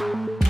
Bye.